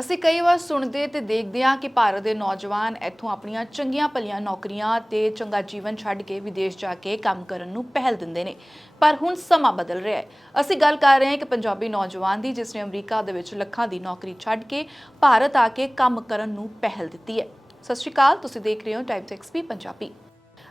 ਅਸੀਂ ਕਈ ਵਾਰ ਸੁਣਦੇ ਤੇ ਦੇਖਦੇ ਹਾਂ ਕਿ ਭਾਰਤ ਦੇ ਨੌਜਵਾਨ ਇੱਥੋਂ ਆਪਣੀਆਂ ਚੰਗੀਆਂ ਭਲੀਆਂ ਨੌਕਰੀਆਂ ਤੇ ਚੰਗਾ ਜੀਵਨ ਛੱਡ ਕੇ ਵਿਦੇਸ਼ ਜਾ ਕੇ ਕੰਮ ਕਰਨ ਨੂੰ ਪਹਿਲ ਦਿੰਦੇ ਨੇ। ਪਰ ਹੁਣ ਸਮਾਂ ਬਦਲ ਰਿਹਾ ਹੈ। ਅਸੀਂ ਗੱਲ ਕਰ ਰਹੇ ਹਾਂ ਇੱਕ ਪੰਜਾਬੀ ਨੌਜਵਾਨ ਦੀ ਜਿਸ ਨੇ ਅਮਰੀਕਾ ਦੇ ਵਿੱਚ ਲੱਖਾਂ ਦੀ ਨੌਕਰੀ ਛੱਡ ਕੇ ਭਾਰਤ ਆ ਕੇ ਕੰਮ ਕਰਨ ਨੂੰ ਪਹਿਲ ਦਿੱਤੀ ਹੈ। ਸਤਿ ਸ਼੍ਰੀ ਅਕਾਲ, ਤੁਸੀਂ ਦੇਖ ਰਹੇ ਹੋ Times X P Punjabi.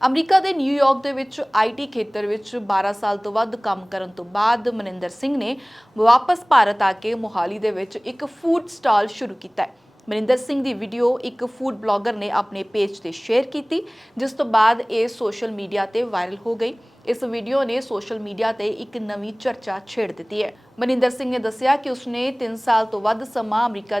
America ਦੇ ਨਿਊਯਾਰਕ ਦੇ ਵਿੱਚ ਆਈਟੀ ਖੇਤਰ ਵਿੱਚ 12 ਸਾਲ ਤੋਂ ਵੱਧ ਕੰਮ ਕਰਨ ਤੋਂ ਬਾਅਦ ਮਨਿੰਦਰ ਸਿੰਘ ਨੇ ਵਾਪਸ ਭਾਰਤ ਆ ਕੇ ਮੋਹਾਲੀ ਦੇ ਵਿੱਚ ਇੱਕ ਫੂਡ ਸਟਾਲ ਸ਼ੁਰੂ ਕੀਤਾ ਹੈ। ਮਨਿੰਦਰ ਸਿੰਘ ਦੀ ਵੀਡੀਓ ਇੱਕ ਫੂਡ ਬਲੌਗਰ ਨੇ ਆਪਣੇ ਪੇਜ ਤੇ ਸ਼ੇਅਰ ਕੀਤੀ, ਜਿਸ ਤੋਂ ਬਾਅਦ ਇਹ ਸੋਸ਼ਲ ਮੀਡੀਆ ਤੇ ਵਾਇਰਲ ਹੋ ਗਈ। ਇਸ ਵੀਡੀਓ ਨੇ ਸੋਸ਼ਲ ਮੀਡੀਆ ਤੇ ਇੱਕ ਨਵੀਂ ਚਰਚਾ ਛੇੜ ਦਿੱਤੀ ਹੈ। ਮਨਿੰਦਰ ਸਿੰਘ ਨੇ ਦੱਸਿਆ ਕਿ ਉਸਨੇ 3 ਸਾਲ ਤੋਂ ਵੱਧ ਸਮਾਂ ਅਮਰੀਕਾ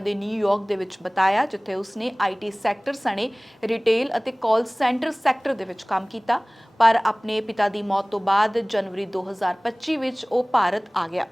ਦੇ ਨਿਊਯਾਰਕ ਦੇ ਵਿੱਚ ਬਿਤਾਇਆ, ਜਿੱਥੇ ਉਸਨੇ ਆਈਟੀ ਸੈਕਟਰ ਸਣੇ ਰਿਟੇਲ ਅਤੇ ਕਾਲ ਸੈਂਟਰ ਸੈਕਟਰ ਦੇ ਵਿੱਚ ਕੰਮ ਕੀਤਾ। ਪਰ ਆਪਣੇ ਪਿਤਾ ਦੀ ਮੌਤ ਤੋਂ ਬਾਅਦ ਜਨਵਰੀ 2025 ਵਿੱਚ ਉਹ ਭਾਰਤ ਆ ਗਿਆ।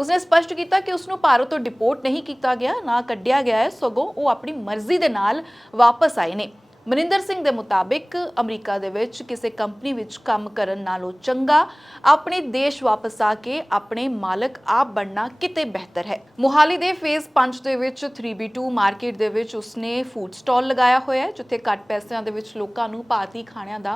ਉਸਨੇ ਸਪਸ਼ਟ ਕੀਤਾ ਕਿ ਉਸ ਨੂੰ ਭਾਰਤ ਤੋਂ ਡਿਪੋਰਟ ਨਹੀਂ ਕੀਤਾ ਗਿਆ, ਨਾ ਕੱਢਿਆ ਗਿਆ ਹੈ, ਸਗੋਂ ਉਹ ਆਪਣੀ ਮਰਜ਼ੀ ਦੇ ਨਾਲ ਵਾਪਸ ਆਏ ਨੇ। ਮਨਿੰਦਰ ਸਿੰਘ ਦੇ ਮੁਤਾਬਿਕ ਅਮਰੀਕਾ ਦੇ ਵਿੱਚ ਕਿਸੇ ਕੰਪਨੀ ਵਿੱਚ ਕੰਮ ਕਰਨ ਨਾਲੋਂ ਚੰਗਾ ਆਪਣੇ ਦੇਸ਼ ਵਾਪਸ ਆ ਕੇ ਆਪਣੇ ਮਾਲਕ ਆਪ ਬਣਨਾ ਕਿਤੇ ਬਿਹਤਰ ਹੈ। ਮੁਹਾਲੀ ਦੇ ਫੇਜ਼ 5 ਦੇ ਵਿੱਚ 3B2 ਮਾਰਕੀਟ ਦੇ ਵਿੱਚ ਉਸਨੇ ਫੂਡ ਸਟਾਲ ਲਗਾਇਆ ਹੋਇਆ ਹੈ, ਜਿੱਥੇ ਘੱਟ ਪੈਸਿਆਂ ਦੇ ਵਿੱਚ ਲੋਕਾਂ ਨੂੰ ਭਾਰਤੀ ਖਾਣਿਆਂ ਦਾ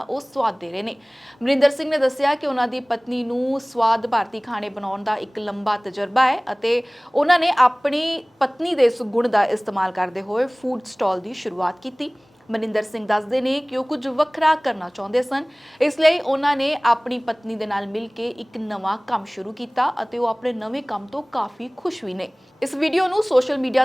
ਉਹ ਸਵਾਦ ਦੇ ਰਹੇ ਨੇ। ਮਨਿੰਦਰ ਸਿੰਘ ਨੇ ਦੱਸਿਆ ਕਿ ਉਹਨਾਂ ਦੀ ਪਤਨੀ ਨੂੰ ਸਵਾਦ ਭਾਰਤੀ ਖਾਣੇ ਬਣਾਉਣ ਦਾ ਇੱਕ ਲੰਬਾ ਤਜਰਬਾ ਹੈ ਅਤੇ ਉਹਨਾਂ ਨੇ ਆਪਣੀ ਪਤਨੀ ਦੇ ਇਸ ਗੁਣ ਦਾ ਇਸਤੇਮਾਲ ਕਰਦੇ ਹੋਏ ਫੂਡ ਸਟਾਲ ਦੀ ਸ਼ੁਰੂਆਤ ਕੀਤੀ। ਮਨਿੰਦਰ ਸਿੰਘ ਦੱਸਦੇ ਨੇ ਕਿ ਉਹ ਕੁਝ ਵੱਖਰਾ ਕਰਨਾ ਚਾਹੁੰਦੇ ਸਨ। ਇਸ ਲਈ ਉਹਨਾਂ ਨੇ ਆਪਣੀ ਪਤਨੀ ਦੇ ਨਾਲ ਮਿਲ ਕੇ ਇੱਕ ਨਵਾਂ ਕੰਮ ਸ਼ੁਰੂ ਕੀਤਾ ਅਤੇ ਉਹ ਆਪਣੇ ਨਵੇਂ ਕੰਮ ਤੋਂ ਕਾਫੀ ਖੁਸ਼ ਵੀ ਨੇ। ਇਸ ਵੀਡੀਓ ਨੂੰ ਸੋਸ਼ਲ ਮੀਡੀਆ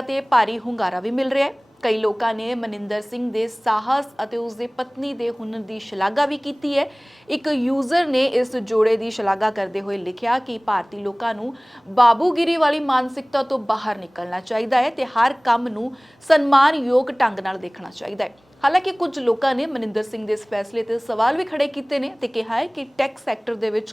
ਤੇ ਭਾਰੀ ਹੁੰਗਾਰਾ ਵੀ ਮਿਲ ਰਿਹਾ ਹੈ। ਕਈ ਲੋਕਾਂ ਨੇ ਮਨਿੰਦਰ ਸਿੰਘ ਦੇ ਸਾਹਸ ਅਤੇ ਉਸ ਦੇ ਪਤਨੀ ਦੇ ਹੁਨਰ ਦੀ ਸ਼ਲਾਘਾ ਵੀ ਕੀਤੀ ਹੈ। ਇੱਕ ਯੂਜ਼ਰ ਨੇ ਇਸ ਜੋੜੇ ਦੀ ਸ਼ਲਾਘਾ ਕਰਦੇ ਹੋਏ ਲਿਖਿਆ ਕਿ ਭਾਰਤੀ ਲੋਕਾਂ ਨੂੰ ਬਾਬੂਗਿਰੀ ਵਾਲੀ ਮਾਨਸਿਕਤਾ ਤੋਂ ਬਾਹਰ ਨਿਕਲਣਾ ਚਾਹੀਦਾ ਹੈ ਤੇ ਹਰ ਕੰਮ ਨੂੰ ਸਨਮਾਨਯੋਗ ਢੰਗ ਨਾਲ ਦੇਖਣਾ ਚਾਹੀਦਾ ਹੈ। ਹਾਲਾਂਕਿ ਕੁਝ ਲੋਕਾਂ ਨੇ ਮਨਿੰਦਰ ਸਿੰਘ ਦੇ ਇਸ ਫੈਸਲੇ ਤੇ ਸਵਾਲ ਵੀ ਖੜੇ ਕੀਤੇ ਨੇ ਤੇ ਕਿਹਾ ਹੈ ਕਿ ਟੈਕ ਸੈਕਟਰ ਦੇ ਵਿੱਚ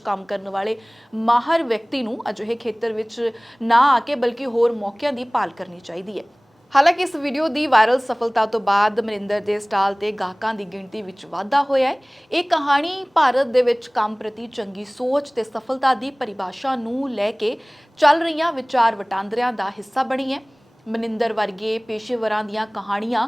ਕੰਮ ਕਰਨ ਵਾਲੇ ਮਾਹਰ ਵਿਅਕਤੀ ਨੂੰ ਅਜਿਹੇ ਖੇਤਰ ਵਿੱਚ ਨਾ ਆ ਕੇ ਬਲਕਿ ਹੋਰ ਮੌਕਿਆਂ ਦੀ ਭਾਲ ਕਰਨੀ ਚਾਹੀਦੀ ਹੈ। ਹਾਲਾਂਕਿ ਇਸ ਵੀਡੀਓ ਦੀ ਵਾਇਰਲ ਸਫਲਤਾ ਤੋਂ ਬਾਅਦ ਮਨਿੰਦਰ ਦੇ ਸਟਾਲ ਤੇ ਗਾਹਕਾਂ ਦੀ ਗਿਣਤੀ ਵਿੱਚ ਵਾਧਾ ਹੋਇਆ ਹੈ। ਇਹ ਕਹਾਣੀ ਭਾਰਤ ਦੇ ਵਿੱਚ ਕੰਮ ਪ੍ਰਤੀ ਚੰਗੀ ਸੋਚ ਤੇ ਸਫਲਤਾ ਦੀ ਪਰਿਭਾਸ਼ਾ ਨੂੰ ਲੈ ਕੇ ਚੱਲ ਰਹੀਆਂ ਵਿਚਾਰ ਵਟਾਂਦਰਿਆਂ ਦਾ ਹਿੱਸਾ ਬਣੀ ਹੈ। ਮਨਿੰਦਰ ਵਰਗੇ ਪੇਸ਼ੇਵਰਾਂ ਦੀਆਂ ਕਹਾਣੀਆਂ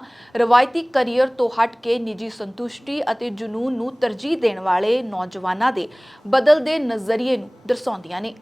ਰਵਾਇਤੀ ਕੈਰੀਅਰ ਤੋਂ ਹਟ ਕੇ ਨਿੱਜੀ ਸੰਤੁਸ਼ਟੀ ਅਤੇ ਜਨੂਨ ਨੂੰ ਤਰਜੀਹ ਦੇਣ ਵਾਲੇ ਨੌਜਵਾਨਾਂ ਦੇ ਬਦਲਦੇ ਨਜ਼ਰੀਏ ਨੂੰ ਦਰਸਾਉਂਦੀਆਂ ਨੇ।